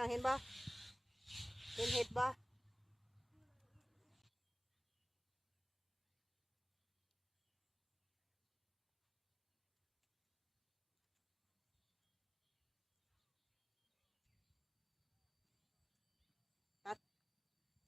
น้องเห็นบ่เห็นเห็ดบ่ตัด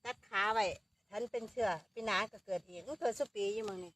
ตัดขาไว้ฉันเป็นเชื่อปีหนาก็เกิดอีกมันเกิดสุปีอยู่มึงนี่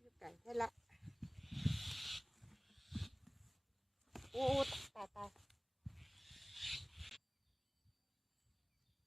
อยู่ไก่ใช่ละ อ้ตายตาย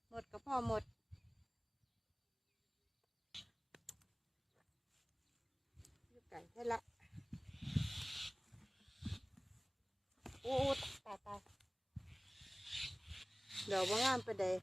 หมดก็พอหมดยู่ไก่ใช่ละโอ้ตายตายเดี๋ยวว่างามไปเดย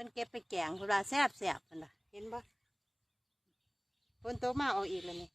พิ่นเก็บไปแกงเวลาแซ่บแซ่บเพิ่นน่ะเห็นบ่ฝนตกมาเอาอีกแล้วนี่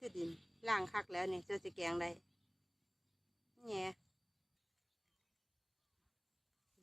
นี่ดินล่างคักแล้วนี่จะสิแกงได้แง่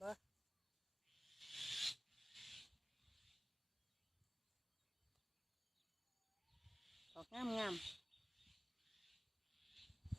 บ่ออก งามงาม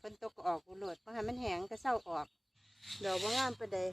ฝนตกออกอุโลดเพราะมันแห้งก็เศร้าออกเดี๋ยวว่างามไปเลย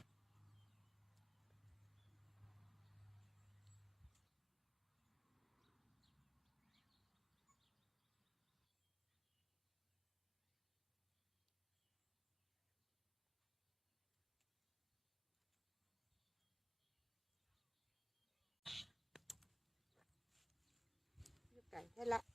อยู่ไก่ใช่ละ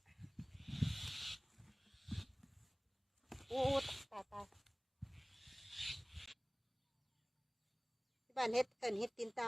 อ้ตายตายที่บ้านเฮ็ดเกินเฮ็ดตีนต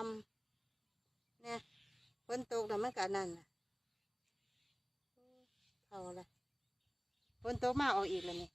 ำเนี่ยฝนตกแล้วมันก็นั่นน่ะเท่าละฝนตกมาเอาอีกแล้วนี่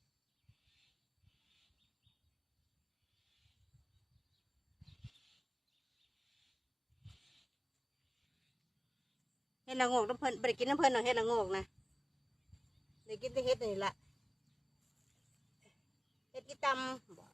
เฮ็ดละโงกน้ำเพิ่นได้กินน้ำเพิ่นหรอกเฮ็ดละโงกนะได้กินแต่เฮ็ดนี่ละ กีตำบ่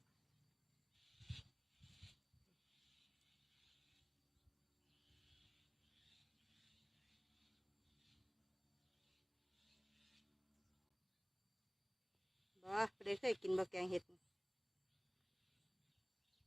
บ่บ่ได้เคยกินบะแกงเห็ด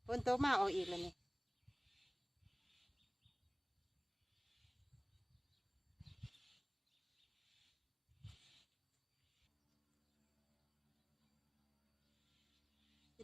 ฝนตกมาเอาอีกแล้วนี่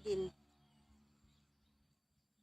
ดิน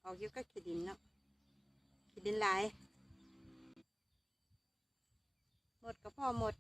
ออกอยู่ก็ขี้ดินเนาะขี้ดินหลาย หมดก็พ่อหมด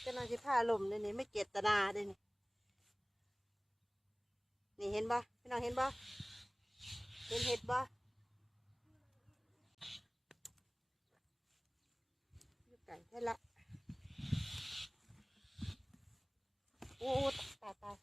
เจะนอนสิผ้าลมเลยนี่ไม่เจตนาเลยนี่นี่เห็นบ่พี่น้องเห็นบ่เห็นเห็ดบ่อยู่ไก่ใช่ละ โอ้ตายตาย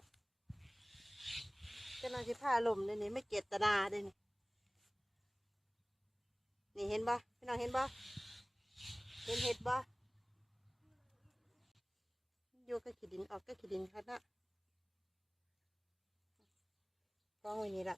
เจะนอน สิผ้าลมเลยนี่ไม่เจตนาเลยนี่นี่เห็นบ่พี่น้องเห็นบ่เห็นเห็ดบ่อยู่ก็ขี้ดินออกก็ขี้ดินครับนะกองไว้นี่ละ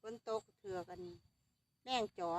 ฝนตกเถือกันแม่งจ๋อ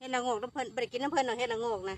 เฮ็ดละโงกน้ำเพิ่นได้กินน้ำเพิ่นหรอกเฮ็ดละโงกนะ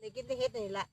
ได้กินแต่เฮ็ดนี่ละ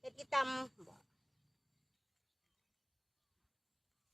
เฮ็ดกีตำบ่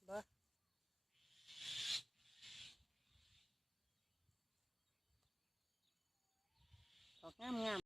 บ่ออกงามงาม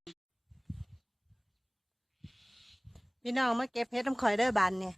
พี่น้องมาเก็บเฮ็ดน้ำข่อยเด้อบานเนี่ย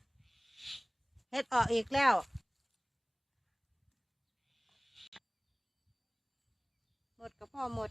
เฮ็ดออกอีกแล้ว หมดก็พอหมด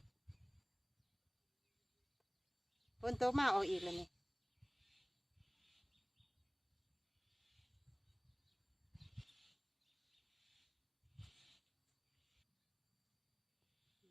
ฝนตกมาออกอีกแล้วนี่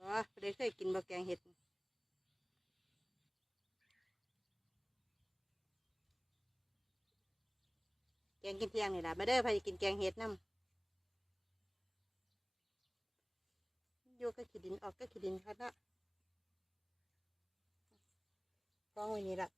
บ่ได้เคยกินบะแกงเห็ดแกงกินเที่ยงนี่แหละมาเด้อพายกินแกงเห็ดน้ำ อยู่ก็ขี้ดินออกก็ขี้ดินครับนะกองไว้นี่ละ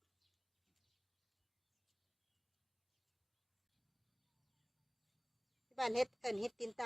ที่บ้านเฮ็ดเอินเฮ็ดตีนต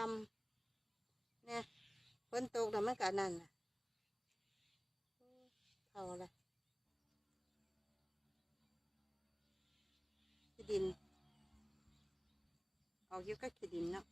ำเนี่ยฝนตกแล้วมันก็นั่นน่ะเท่าละขี้ดิน ออกอยุก็ขี้ดินเนาะ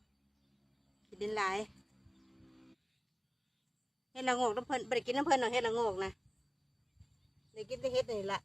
ขี้ดินหลาย เฮ็ดละโงกน้ำเพิ่นบ่ได้กินน้ำเพิ่นเนาะเฮ็ดละโงกนะได้กินแต่เฮ็ดนี่ละ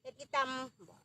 เฮ็ดอีตำบ่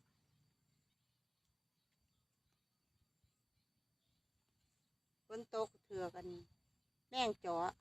ฝนตกเถื่อกัน แม่งจาะ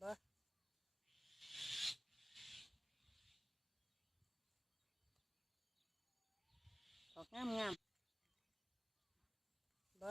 บ่ออกงามงามบ่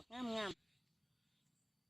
ออกงามงาม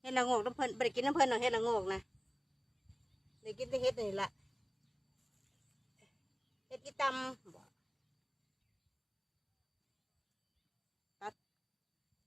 เฮ็ดละโงกน้ำเพลินไปกินน้ำเพลินเนาะเฮ็ดละโงกนะได้กินที่เฮ็ดนี่ละเฮ็ดอีตำบ่ตัด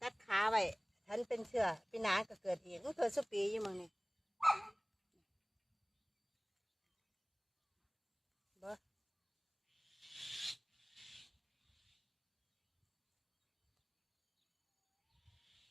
ตัดขาไว้ทันเป็นเชื่อปีนาก็เกิดเองกมันเกิดสุปีอยู่มึงนี่ บ่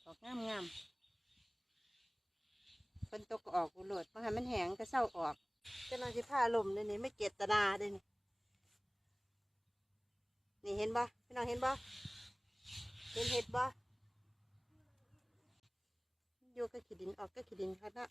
ออก งามงามฝนตกก็ออกกูโหลดเพราะมันแห้งก็เศร้าออกจะนอนสิผ้าลมเลยนี่ไม่เกตตนาเลยนี่นี่เห็นบ่พี่น้องเห็นบ่เห็นเห็ดบ่อยู่ก็ขี้ดินออกก็ขี้ดินครับนะ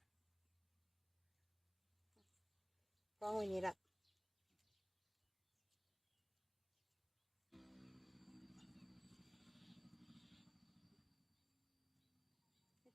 กองไว้นี่ละ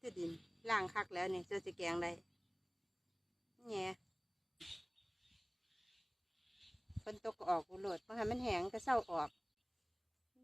คือดินล่างคักแล้วนี่เจอสิแกงได้แง่ฝนตกออกกูโหลดเพราะมันแห้งก็เศร้าออก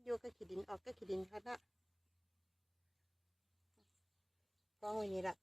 อยู่ก็ขี้ดินออกก็ขี้ดินครับนะกองไว้นี่ละ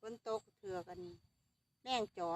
ฝนตกเถือกัน แม่งเจา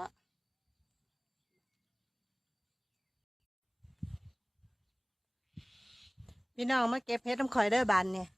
พี่น้องมาเก็บเห็ดน้ำข่อยเด้อบานเนี่ย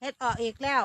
เห็ดออกอีกแล้ว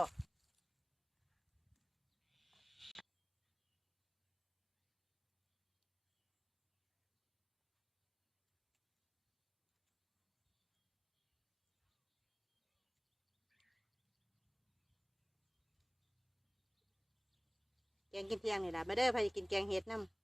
แกงกินเที่ยงนี่แหละมาเด้อพายกินแกงเห็ดน้ำ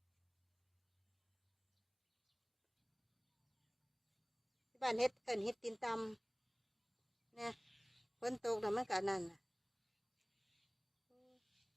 บ้านเห็ดเอินเห็ดตีนตำเนี่ยฝนตกแล้วมันก็นั่นนะ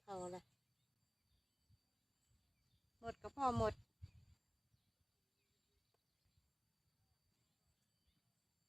เท่าละหมดก็พอหมด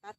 ตัด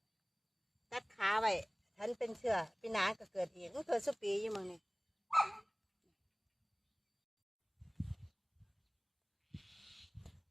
ตัดขาไว้ทันเป็นเชื้อปีหนาก็เกิดอีกมันเกิดสุปีอยู่มึงนี่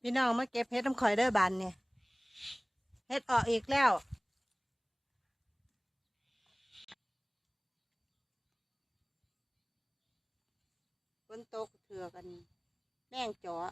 พี่น้องมาเก็บเห็ดน้ำข่อยเด้อบานเนี่ย เห็ดออกอีกแล้ว ฝนตกเถือกัน แม่งจาะ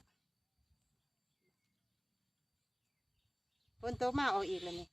ฝนตกมาเอาอีกแล้วนี่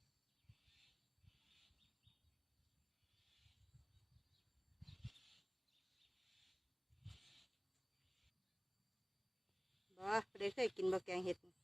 บ่ได้เคยกินบ่แกงเห็ดอยู่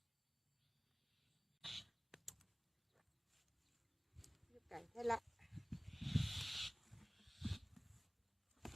ไก่แท้ละ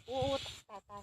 โอ้ตายตาย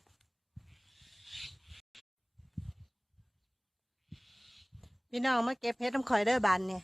พี่น้องมาเก็บเห็ดน้ำข่อยเด้อบานเนี่ย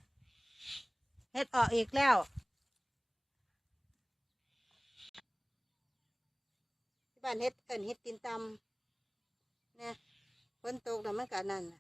เห็ดออกอีกแล้วที่บ้านเห็ดเอิ้นเห็ดตีนตำเนี่ยฝนตกแล้วมันก็นั่นนะ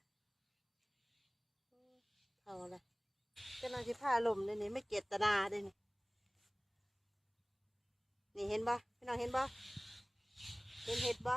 เท่าละจะนอนสิผ้าลมเลยนี่ไม่เกตนาเลยนี่ นี่เห็นบ่พี่น้องเห็นบ่เห็นเห็ดบ่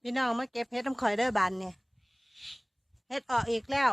พี่น้องมาเก็บเห็ดน้ำข่อยเด้อบานเนี่ยเห็ดออกอีกแล้ว